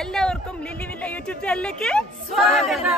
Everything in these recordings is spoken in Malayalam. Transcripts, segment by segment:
എല്ലാവർക്കും ലില്ലി വില്ല യൂട്യൂബ് ചാനലിലേക്ക് സ്വാഗതം.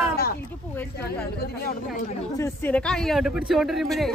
സിസ്റ്റിനെ കഴിയോണ്ട് പിടിച്ചുകൊണ്ടിരുമ്പോഴേ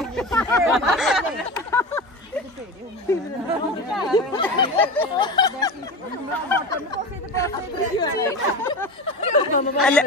അല്ല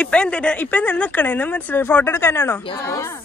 ഇപ്പൊ എന്തിനാ ഇപ്പൊ മനസ്സിലായി. ഫോട്ടോ എടുക്കാനാണോ?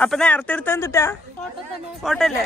അപ്പൊ നേരത്തെ എടുത്താൽ എന്തിട്ടാ? ഫോട്ടോ അല്ലേ?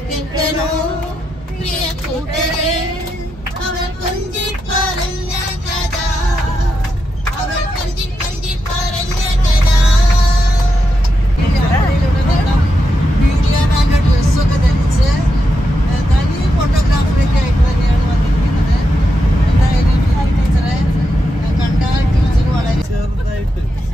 കേൾക്കണോ പ്രിയ കൂട്ടരെ அவர் கொஞ்சிப்பாருங்க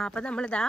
അപ്പൊ നമ്മളിതാ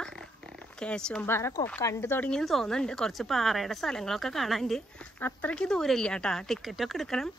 കേശവമ്പാറ കണ്ടു തുടങ്ങിയെന്ന് തോന്നുന്നുണ്ട്. കുറച്ച് പാറയുടെ സ്ഥലങ്ങളൊക്കെ കാണാനുണ്ട്. അത്രയ്ക്ക് ദൂരമില്ല കേട്ടാ. ടിക്കറ്റൊക്കെ എടുക്കണം.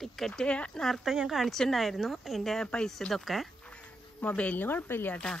ടിക്കറ്റ് നേരത്തെ ഞാൻ കാണിച്ചിട്ടുണ്ടായിരുന്നു. അതിന്റെ പൈസ ഇതൊക്കെ. മൊബൈലിന് കുഴപ്പമില്ല കേട്ടാ.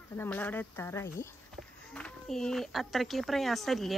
അപ്പം നമ്മളവിടെ എത്താറായി. ഈ അത്രയ്ക്ക് പ്രയാസമില്ല.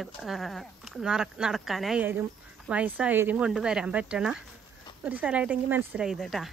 നടക്കാനായാലും വയസ്സായാലും കൊണ്ടുവരാൻ പറ്റണ ഒരു സ്ഥലമായിട്ട് എനിക്ക് മനസ്സിലായത് കേട്ടാ.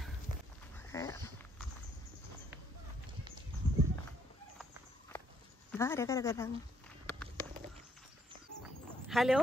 ഹലോ.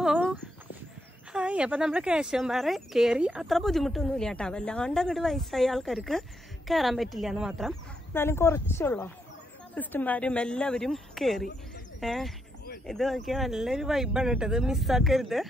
ഹായ് അപ്പം നമ്മൾ കേശവന്മാർ കയറി അത്ര ബുദ്ധിമുട്ടൊന്നുമില്ല കേട്ടോ. വല്ലാണ്ട് അങ്ങോട്ട് വയസ്സായ ആൾക്കാർക്ക് കയറാൻ പറ്റില്ല എന്ന് മാത്രം. എന്നാലും കുറച്ചുള്ളൂ. സിസ്റ്റർമാരും എല്ലാവരും കയറി ഏഹ് ഇത് നോക്കിയാൽ നല്ലൊരു വൈബാണ് കേട്ടത് മിസ്സാക്കരുത്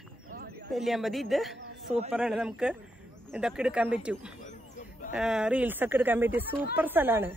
നെല്ലിയാമ്പതി ഇത് സൂപ്പറാണ്. നമുക്ക് ഇതൊക്കെ എടുക്കാൻ പറ്റും. റീൽസൊക്കെ എടുക്കാൻ പറ്റും സൂപ്പർ സ്ഥലമാണ്.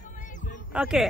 ഓക്കെ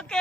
ഓക്കെ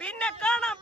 പിന്നെ കാണാം.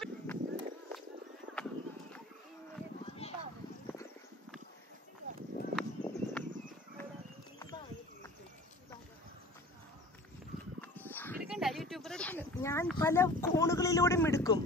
ഞാൻ പല കോണുകളിലൂടെ എടുക്കും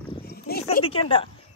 ശ്രദ്ധിക്കണ്ട.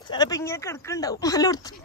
ചിലപ്പോ ഇങ്ങനെ കിടക്കുന്നുണ്ടാവും പലയിടത്തും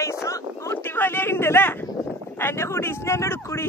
നൈസ് കുട്ടി പോലെ ഉണ്ടല്ലേ എന്റെ കുടീസിനെ എന്നോട് എടുക്കൂടി?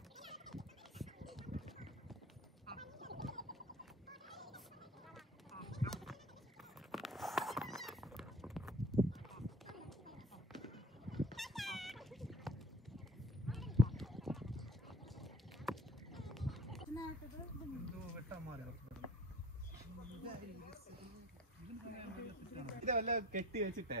ഇത് വല്ല കെട്ടി വെച്ചിട്ടേ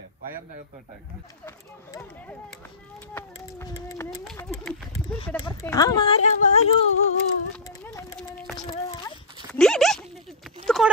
ഇത് കൊട.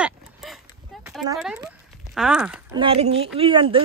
ആ നരങ്ങി വീഴണ്ട്.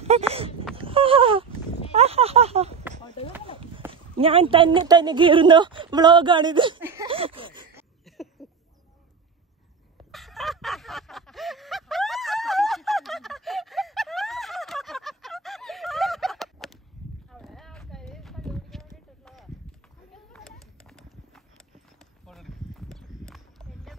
ഞാൻ തന്നെ തന്നെ കീറുന്ന വ്ളോഗാണിത്.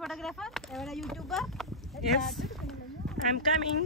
Photographer YouTuber yes I am coming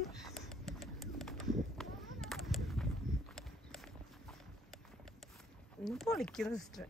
വിളിക്കുന്നു സിസ്റ്റർ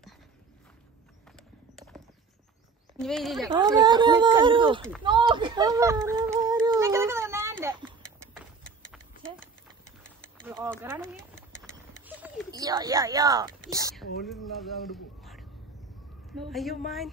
അയ്യോ മാൻ.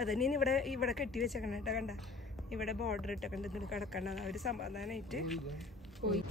അതന്നെ ഇവിടെ ഇവിടെ കെട്ടി വെച്ചേക്കണ കേട്ടോ കണ്ട. ഇവിടെ ബോർഡർ ഇട്ടൊക്കെ കിടക്കണ്ട അവർ സമാധാനായിട്ട്. പോയി.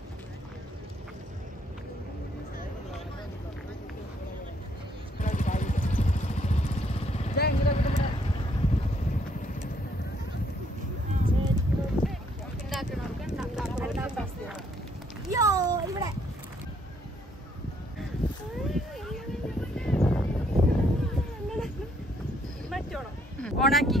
ഓണാക്കി.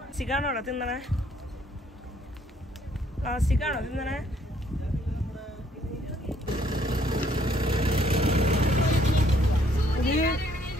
പ്ലാസ്റ്റിക്കാണോടാ തിന്നണേ? പ്ലാസ്റ്റിക്കാണോ തിന്നണേ?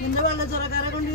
നിന്റെ വെള്ളച്ചൊറക്കാരെ കൊണ്ട്